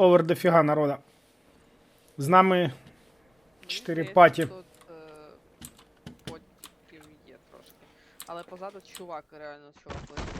овер дофіга народа. З нами Мені Чотири здається, паті. Тут е, є трошки. Але позаду чувак, реально чувак лежить.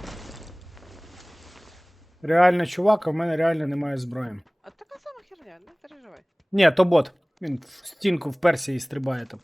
реально чувак, а в мене реально немає зброї. А така сама херня, не переживай. Ні, то бот. Він в стінку вперся і стрибає там.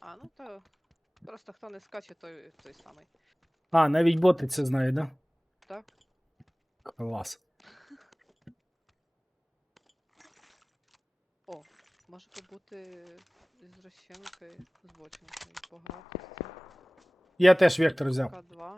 А, ну то. Просто хто не скаче, той той самий. А, навіть боти це знають, да? Так. Клас. О, може побути з розчинкою, з бочинкою, пограти. Я теж вектор взяв. К2.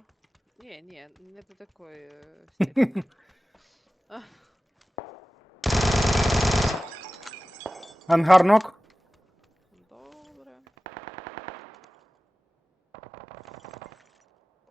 Ні, ні, не до такої степені. Ангарнок. Добре.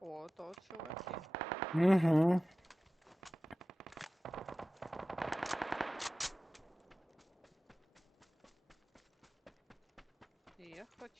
О, то чуваки. Угу.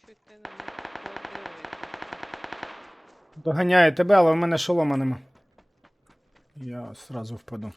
Я на них подивитися. Доганяє тебе, але в мене шолома нема. Я сразу впаду.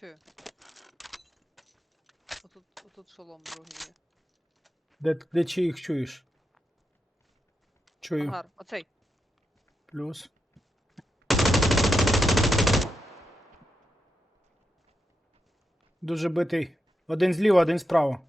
Чую. Отут, отут шолом другий є. Де, де чи їх чуєш? Чую. Ангар, оцей. Плюс. Дуже битий. Один зліва, один справа.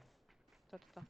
Та-та-та.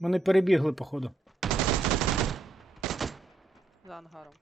Вони перебігли, походу. За ангаром.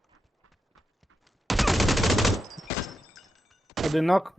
Одинок.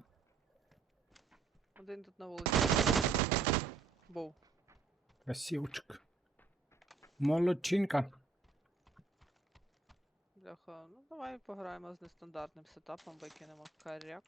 Один тут на вулиці. Був. Красивчик. Молодчинка. Бляха, ну давай пограємо з нестандартним сетапом, викинемо каряк.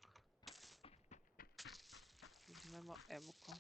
Візьмемо емку.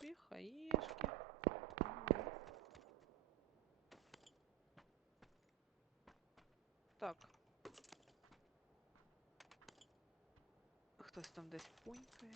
Дві хаїшки. Так. Хтось там десь пунькає.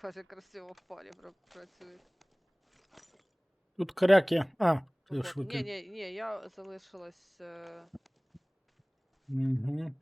Каже, красиво в парі пра- працює. Тут коряк є. А, ти Вот. ж Ні, викинув. ні, ні, я залишилась. Е... Угу.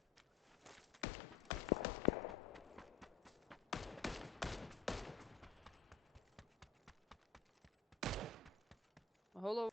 Голова.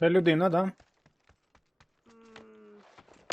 Це людина, да? М,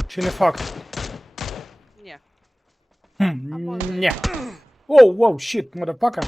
Чи не факт? Ні. Хм, Ні. Оу, воу, щит, модапака.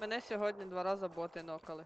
Мене сьогодні два рази боти нокали.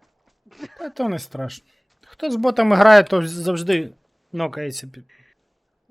Та то не страшно. Хто з ботами грає, то завжди нокається. під-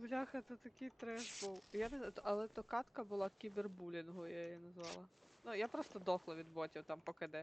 Бляха, це такий треш був. Я не знаю, але то катка була кібербулінгу, я її назвала. Ну, я просто дохла від ботів там по КД.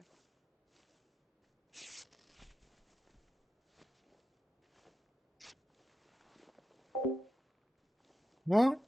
Ну.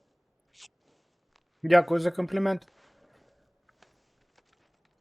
Дякую за комплімент.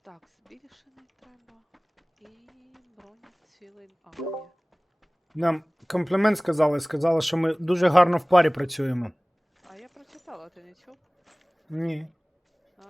Так, збільшений треба. І броня цілий. А, є. Нам комплімент сказали, сказали, що ми дуже гарно в парі працюємо. А я прочитала, ти не чув? Ні. А.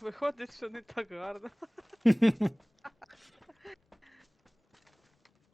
Виходить, що не так гарно.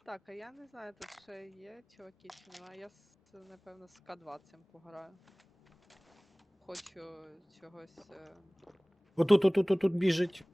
Так, а я не знаю, тут ще є чуваки чи немає. Я напевно з К2 цим пограю. Хочу чогось. Е... Отут, отут, отут біжить.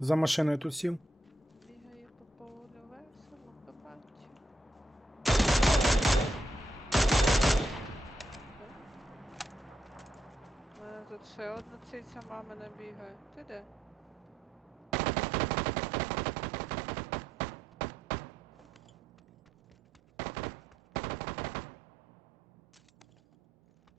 За машиною тут сів. Бігає по полю весело, побачу. У мене тут ще одна циця мамина бігає. Ти де?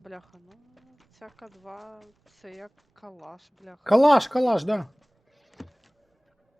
Бляха, ну ця К2 це як калаш, бляха. Калаш, калаш, да.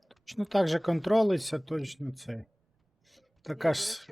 Точно так же контролиться, точно цей. Така ж.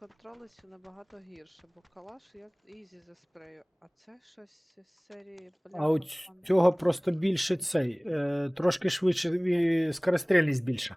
Контролиться набагато гірше, бо калаш я ізі заспрею, а це щось з серії бляха. А у пан- цього просто більше цей. Е, трошки швидше і скорострільність більша.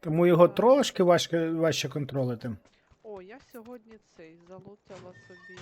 Тому його трошки важке, важче контролити. О, я сьогодні цей залутала собі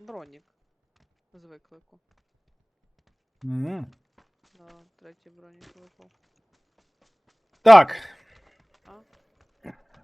бронік з виклику. М. На третій бронік випав. Так. А?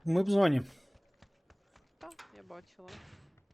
Ми в зоні. Так, я бачила.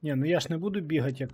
Ні, ну я ж не буду бігати як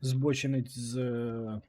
збочинець з. е,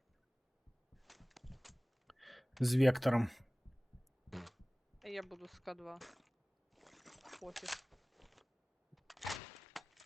З вектором. Я буду з К2. Пофіг.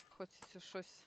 Хочеться щось.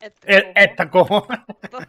Е, Етикого. е такого.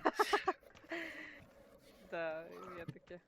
Да, є таке.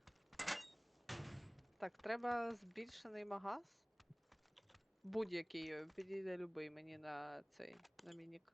Так, треба збільшений магаз. Будь-який, е, підійде любий мені на цей, на мінік.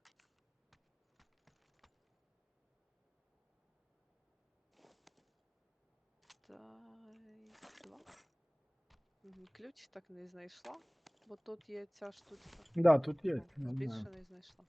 Мгм, Ключ так не знайшла, бо тут є ця штучка. Да, тут є. О, я знаю. Збільшений знайшла.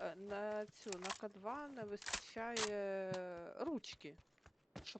Е, На цю, на К2 не вистачає ручки.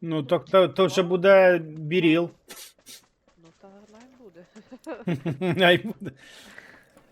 Ну, так то, то вже буде біріл. Ну, та най буде. Ай, буде.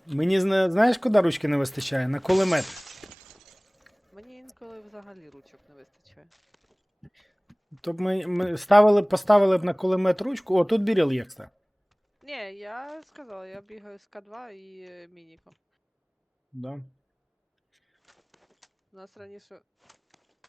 Мені зна- знаєш, куди ручки не вистачає? На кулемет. Мені інколи взагалі ручок не вистачає. То б ми, ми ставили, поставили б на кулемет ручку. О, тут біріл є, кстати. Ні, я сказала, я бігаю з К2 і е, мініком. Да. У нас раніше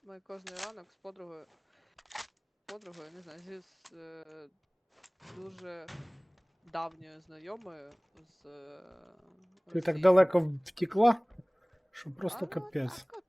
ми кожен ранок з подругою, подругою, не знаю, зі з, е, дуже давньою знайомою з. Е, Ти так Росії. далеко втекла, що просто А, капець. так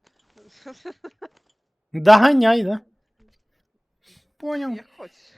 от. Доганяй, да? Поняв. Як хочеш.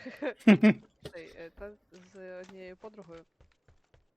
Цей, е, Та з однією подругою.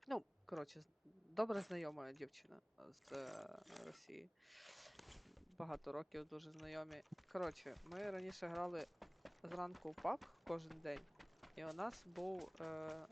Ну, коротше, з- добре знайома дівчина з е, Росії. Багато років дуже знайомі. Коротше, ми раніше грали зранку в паб кожен день, і у нас був. Е,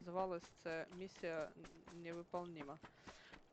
називалось це місія н- невиполнима.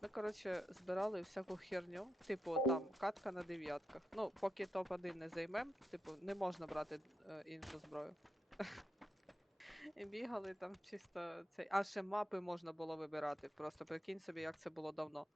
Ми, коротше, збирали всяку херню, типу там катка на дев'ятках. Ну, поки топ-1 не займем, типу, не можна брати е, іншу зброю. І бігали там чисто цей. А ще мапи можна було вибирати. Просто прикинь собі, як це було давно.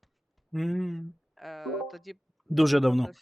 Е, тоді Дуже давно.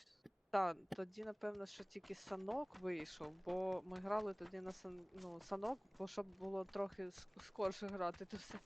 Так, тоді, напевно, що тільки санок вийшов, бо ми грали тоді на сан... ну, санок, бо щоб було трохи скорше грати, то все.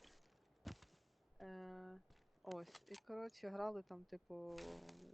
Е, ось. І коротше грали там, типу,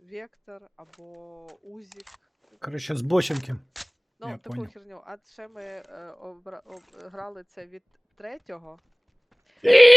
Вектор або Узік. Коротше, з бочинки. Ну, Я таку поняв. херню. А ще ми е, обра... об... грали це від третього.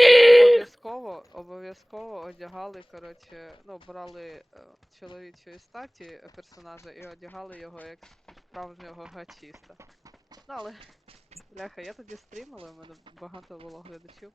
Обов'язково, обов'язково одягали, коротше, ну, брали е, чоловічої статі е, персонажа і одягали його як справжнього гачіста. Ну, але, бляха, я тоді стрімила, у мене багато було глядачів.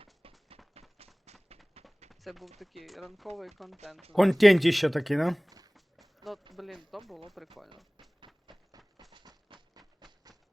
Це був такий ранковий контент. Контент ще такий, да? Ну, блін, то було прикольно.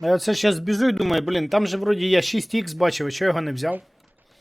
А я це ще збіжу і думаю, блін, там же вроді я 6х бачив, а чого його не взяв?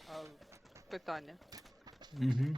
А, питання. Угу.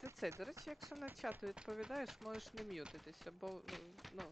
Ти це, до речі, якщо на чат відповідаєш, можеш не м'ютитися, бо е, ну,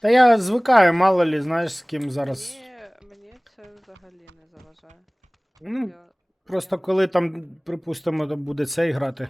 Та я звикаю, мало лі, знаєш, з ким зараз. мені, мені це взагалі не заважає. Ну, Я, просто я- коли там, припустимо, буде цей грати.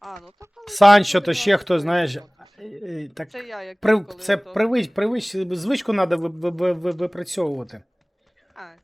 А, ну так Санчо, то ще хто, знаєш. Е, Так, Це я як при, інколи це ото- привич, привич, звичку треба випрацьовувати. А,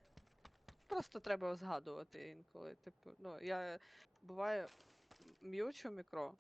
просто треба згадувати інколи. Типу, ну, я буває м'ючу мікро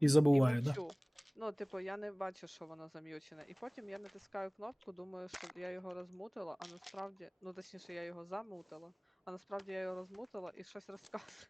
І і забуваю, да? мовчу. Ну, типу, я не бачу, що воно зам'ючене. І потім я натискаю кнопку, думаю, що я його розмутила, а насправді, ну точніше, я його замутила, а насправді я його розмутила і щось розказую.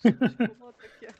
Що ж було таке?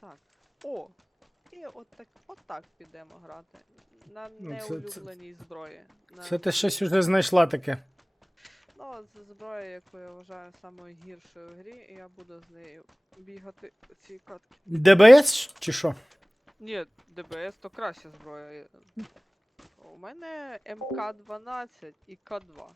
Так. О! І от так, от так підемо грати. На Ну, це- це- неулюбленій зброї. На... Це ти щось вже знайшла таке. Ну, це зброя, яку я вважаю самою гіршою в грі, і я буду з нею бігати ці катки. ДБС чи що? Ні, ДБС то краща зброя. У мене МК-12 і К2.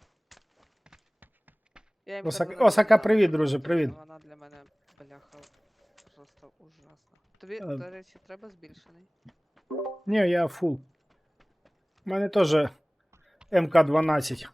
Я Осака- МК-12 Осака, привіт, друже, привіт. Вона для мене, бляха, просто ужасно. Тобі, А. до речі, треба збільшений. Ні, я фул. У мене теж МК-12.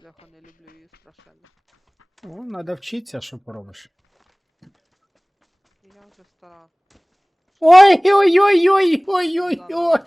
Бляха, не люблю її страшенно. Ну, треба вчитися, що поробиш. Я вже стара. Ой-ой-ой-ой-ой-ой-ой-ой!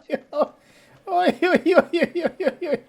Ой-ой-ой-ой-ой-ой-ой!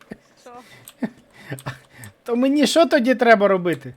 То мені що тоді треба робити?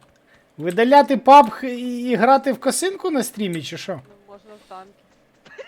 Видаляти пабг і, і грати в косинку на стрімі, чи що? Ну, можна в танки.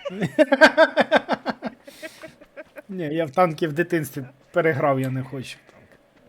Ні, я в танки в дитинстві переграв, я не хочу.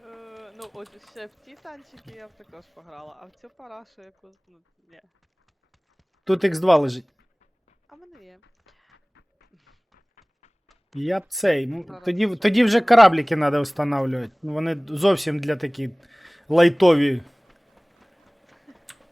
Е, ну, от ще в ті танчики я б також пограла, а в цю парашу яку, ну, ні. Тут X2 лежить. А в мене є. Я б цей. Зараз Тоді, тоді вже корабліки треба встановлювати. Ну, Вони зовсім для такі лайтові.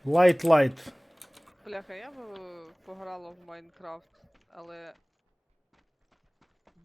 Лайт-лайт. Бляха, я б пограла в Майнкрафт, але.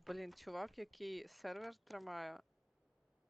Блін, чувак, який сервер тримає,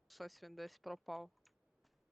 щось він десь пропав.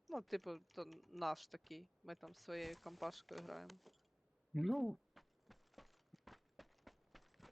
Ну, типу, то наш такий. Ми там своєю компашкою граємо. Ну.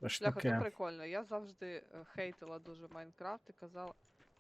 Бляха, то прикольно. Я завжди е, хейтила дуже Майнкрафт і казала.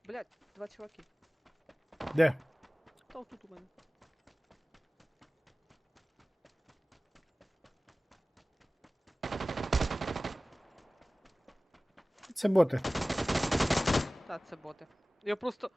Блять, два чуваки. Де? Та тут у мене. Це боти. Та, це боти. Я просто.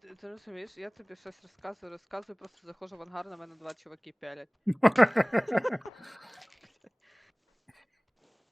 Ти, ти розумієш, я тобі щось розказую, розказую, просто заходжу в ангар, на мене два чуваки пялять.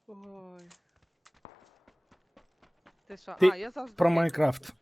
Ой. Ти що? Ти а, я завжди. Про. Майнкрафт.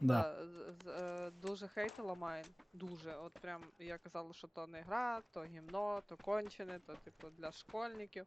Да. З- е, дуже хейтила Майн. Дуже. От прям я казала, що то не гра, то гімно, то кончене, то типу для школьників.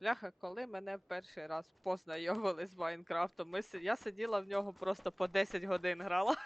Бляха, коли мене в перший раз познайомили з Майнкрафтом, ми, я сиділа в нього просто по 10 годин грала.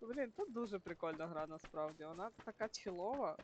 Блін, тут дуже прикольна гра насправді. Вона така чилова.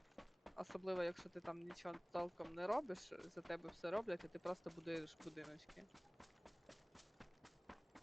Особливо, якщо ти там нічого толком не робиш, за тебе все роблять, і ти просто будуєш будиночки.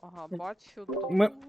Ага, бачу Ми- дуже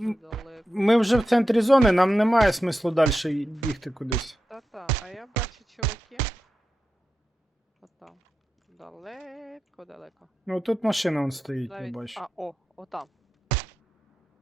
м- далеко. Ми вже в центрі зони, нам немає смислу далі бігти кудись. Та-та, а я бачу чуваків. Далеко, далеко. Ну тут машина вон стоїть, Навіть. бачу. А, о, отам.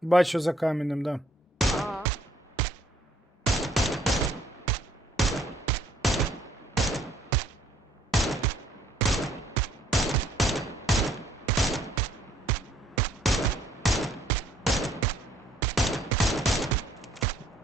Бачу за каменем, да. Ага.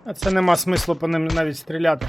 А це нема смислу по ним навіть стріляти.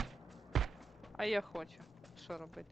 А я хочу. Що робити?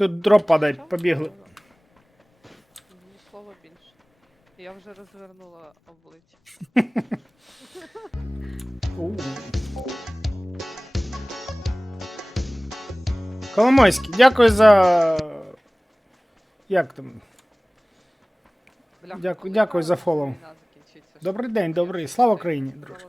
Тут дроп падає, побігли. Ні слова більше. Я вже розвернула обличчя. Коломойський, дякую за. Як там? Бляха, Дяку- дякую за фоллоу. війна закінчиться, Добрий день, добрий. Слава Україні, друже. що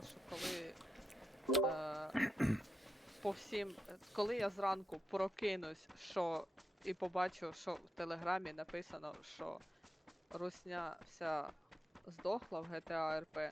коли е, по всім, коли я зранку прокинусь, що і побачу, що в телеграмі написано, що Русня вся здохла в GTA RP,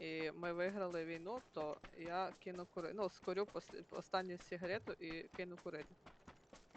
і ми виграли війну, то я кину кури. Ну, скорю останню сигарету і кину курити.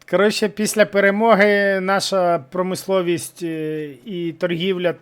Коротше, після перемоги наша промисловість е, і торгівля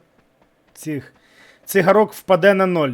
цих цигарок впаде на ноль.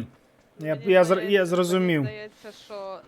Я, я, здається- я зрозумів. Мені здається, що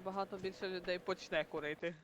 набагато більше людей почне курити.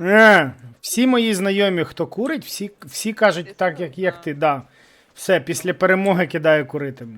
Е, всі мої знайомі, хто курить, всі, всі кажуть так, як, як ти, да. Все, після перемоги кидаю курити.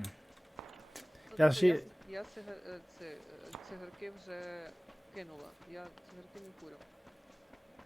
Я Я, ж я, і- я цигар, е, ці, е, цигарки вже кинула. Я цигарки не курю.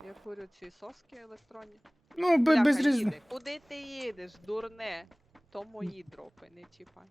Я курю ці соски електронні. Ну, бе- без різниці. їде. Куди ти їдеш, дурне? То мої дропи, не чіпай.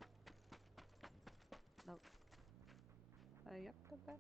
Ну. А я тебе.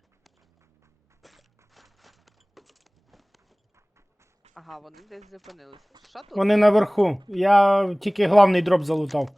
Ага, вони десь зупинились. Що тут? Вони наверху. Я тільки главний дроп залутав.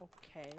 Окей.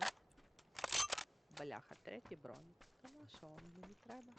Бляха, третій бронь. Та на що воно мені треба?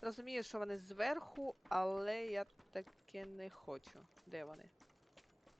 Розумію, що вони зверху, але я таки не хочу. Де вони?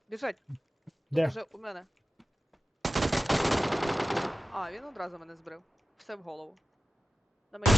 Біжать! Де? Вже у мене. А, він одразу мене збрив. Все в голову. На мені.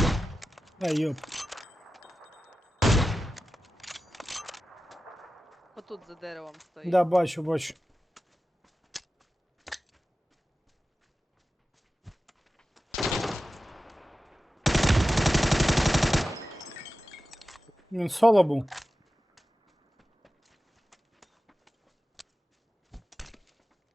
Ай, йоп. Отут за деревом стоїть. Да, бачу, бачу. Він соло був.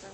Це?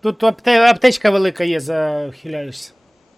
Тут апте- аптечка велика є, захиляєшся.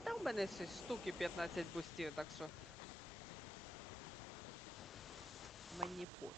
Та в мене ще штуки 15 бустів, так що. Мені пофіг.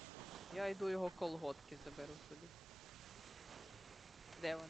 Я йду його колготки заберу собі. Де вони?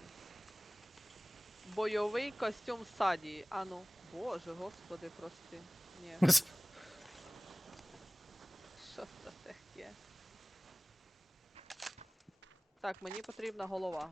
Бойовий костюм садії. А ну, боже, господи, прости. Ні, що це таке? Так, мені потрібна голова.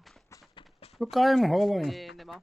Шукаємо голову. Моєї нема.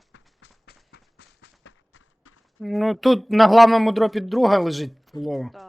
Ну тут на главному дропі друга лежить голова. Та.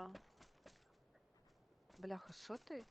Бляха, що ти?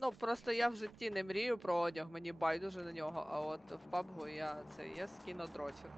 Ну, просто я в житті не мрію про одяг, мені байдуже на нього, а от в PUBG я це я скінодрочер.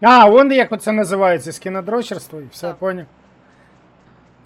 А, вон як оце називається, скінодрочерство, і все Так. поняв.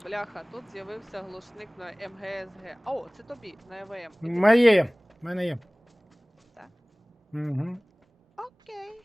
Бляха, тут з'явився глушник на МГСГ. О, це тобі, на ЕВМ. Іди. Моє є. в мене є. Так. Угу. Окей.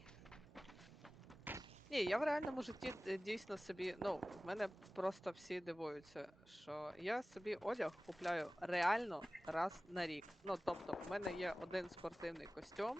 Ні, я в реальному житті е, дійсно собі, ну, в мене просто всі дивуються, що я собі одяг купляю реально раз на рік. Ну, тобто, в мене є один спортивний костюм,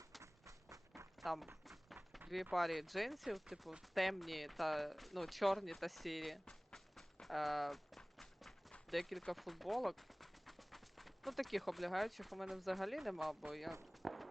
там дві парі джинсів, типу, темні та ну, чорні та сірі. Е, декілька футболок. Ну, таких облягаючих у мене взагалі нема, бо я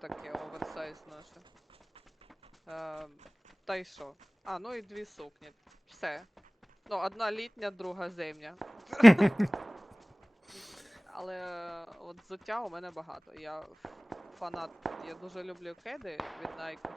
таке оверсайз ношу. Е, та й що? А, ну і дві сукні. Все. Ну, одна літня, друга зимня. Але е, от взуття у мене багато. Я фанат. Я дуже люблю кеди від Nike.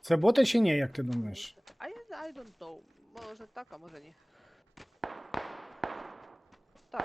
Це боти чи ні, як ти думаєш? I, I don't know. Може так, а може ні. Так,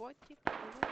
Ботик, привіт.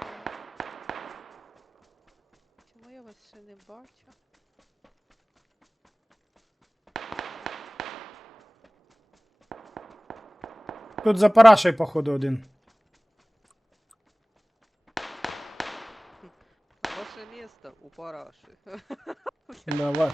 Чому я вас ще не бачу? Тут за парашею, походу, один. Ваше место у параши. Давай.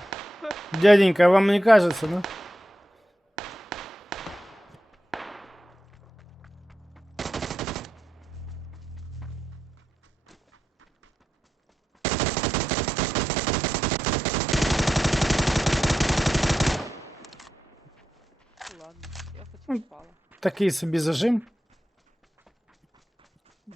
Дяденька, вам не кажется, ну? Такий собі зажим.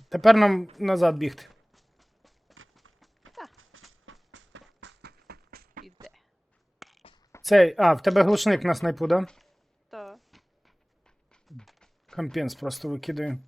Тепер нам назад бігти. Іде. Цей. А, в тебе глушник на снайпу, да? Та. Компенс просто викидаю.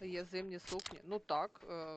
Є зимні сукні. Ну так. Е...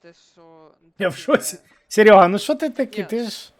Те, що. Я в шоці. Серега, ну що ти такий? Ні. Ти ж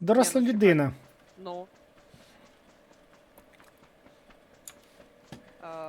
доросла Ні, ну, людина. Ну.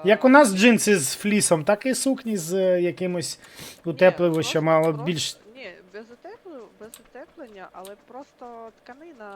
Як у нас джинси з флісом, так і сукні з е, якимось просто- але більш. Ні, без утеплю, без утеплення, але просто тканина.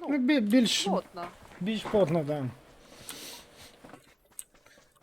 Ну, Ну, бі- більш, плотна. більш плотно, так. Да.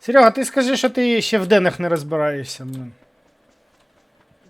Серега, ти скажи, що ти ще в денах не розбираєшся. блин.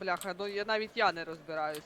Бляха, ну я навіть я не розбираюся.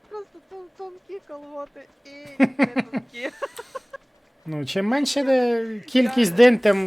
Просто тон- тонкі колготи і не тонкі. Ну, чим менше е, кількість ден, тим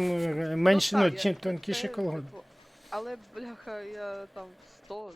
менше, ну, я- чим тонкіше Це, колготи. типу, Але, бляха, я там 100,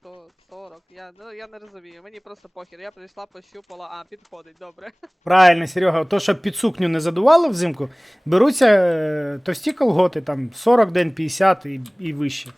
100, 40, Я, ну, я не розумію, мені просто похер. Я прийшла, пощупала, а, підходить, добре. Правильно, Серега, то, щоб під сукню не задувало взимку, беруться е, товсті колготи, там 40 день, 50 і, і вище.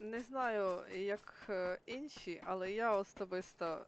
Не знаю, як е, інші, але я особисто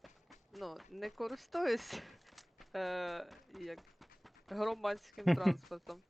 ну, не користуюсь е, як громадським транспортом.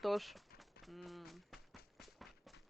Тож. м,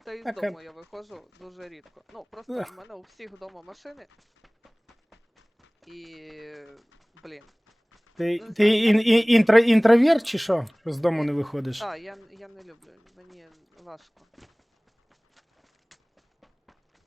Та й з дому я виходжу дуже рідко. Ну, просто в мене у всіх вдома машини. І. Блін. Ти, Ну, ти ін, ін, інтро, інтроверт чи? Що з дому не виходиш? Так, я, я не люблю, мені важко.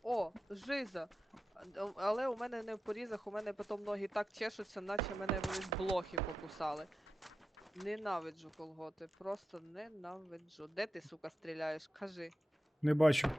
О, жиза. Але у мене не в порізах, у мене потім ноги так чешуться, наче мене колись блохи покусали. Ненавиджу колготи, просто ненавиджу. Де ти, сука, стріляєш? Кажи. Не бачу.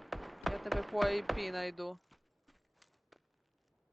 Я тебе по IP найду.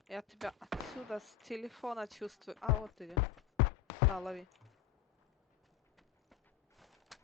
Я тебя отсюда с телефона чувствую. А, вот ты. На, лови.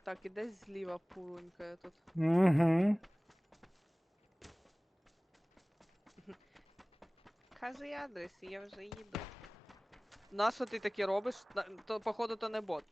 Так, і десь зліва пурунькає тут. Угу. Кажи адрес, і я вже їду. На що ти таке робиш? На- То, походу, то не бот.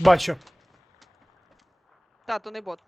Бачу. Та, то не бот.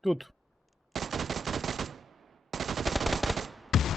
Тут.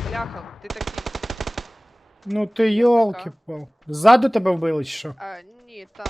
Бляха, ти такий. Ну ти йолки пал. Ззаду тебе вбили чи що? А, ні, там.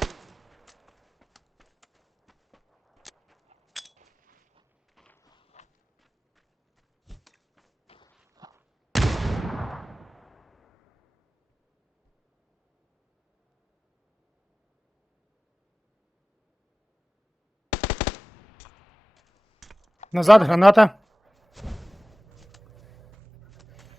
Назад граната.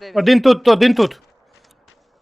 Де він? Один тут, один тут.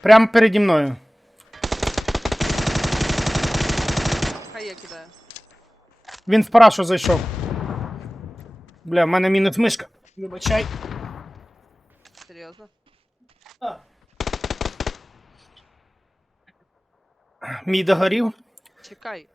Прямо переді мною. Хай я кидаю. Він в парашу зайшов. Бля, в мене мінус мишка. Вибачай. Серйозно? Мій догорів. Чекай.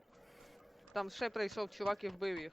Там ще прийшов чувак і вбив їх.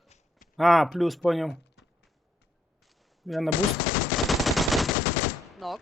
А, плюс поняв. Я на буст. Нок.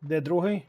Де другий?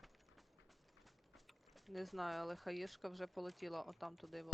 Не знаю, але хаєшка вже полетіла отам туди. во.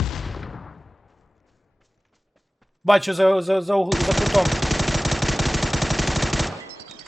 Бачу за, за, за, угл- за кутом.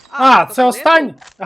А, то це останній?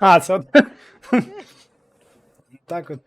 А, це. Так от.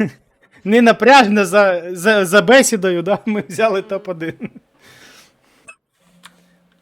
Не напряжно за, за, за бесідою, да? ми взяли топ-1.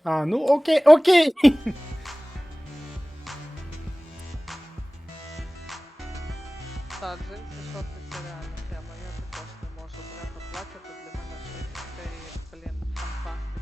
А, ну окей, окей. Так, джинси, шорти це реальна тема. Я також не можу, бляха, платять для мене щось цієї, блін, фантастики.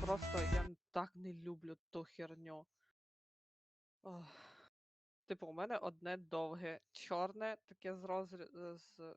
Просто я так не люблю ту херню. Ох. Типу, у мене одне довге, чорне, таке з розрі... з.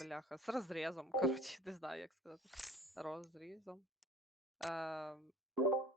Бляха, з розрізом. Коротше, не знаю, як сказати. Розрізом. Ем,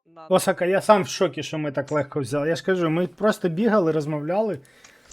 на... Осака, я сам в шокі, що ми так легко взяли. Я ж кажу, ми просто бігали, розмовляли,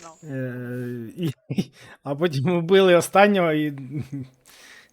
ну. е- і, а потім вбили останнього і.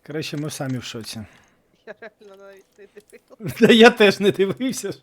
Коротше, ми самі в шоці. Я реально навіть не дивилась. Та я теж не дивився.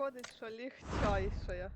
Виходить, що лігчайше.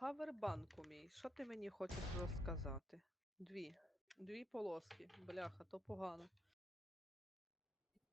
Павербанку мій, що ти мені хочеш розказати? Дві. Дві полоски. Бляха, то погано.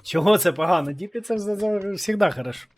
Чого це погано? Діти це завжди хорошо.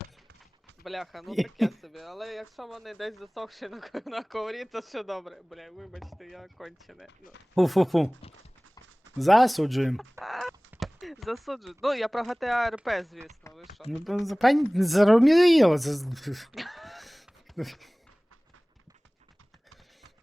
Бляха, ну таке собі. Але якщо вони десь засохші на, на коврі, то все добре. Бля, вибачте, я кончене. Ну, Фу-фу-фу. Засуджуємо. засуджу. Ну, я про GTA RP, звісно, ви що? Ну, то за- пані зарозуміло. Це...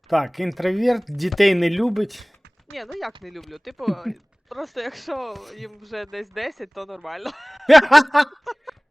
Так, інтроверт, дітей не любить. Ні, ну як не люблю. Типу, просто якщо їм вже десь 10, то нормально.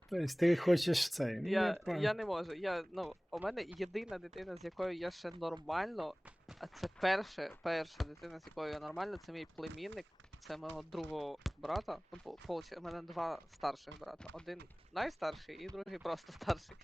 Тобто ти хочеш це. ну, Я, понял. я не можу. Я, ну, у мене єдина дитина, з якою я ще нормально, а це перша, перша дитина, з якою я нормально, це мій племінник, це мого другого брата. Ну, у мене два старших брата. Один найстарший і другий просто старший.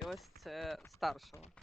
І ось це старшого.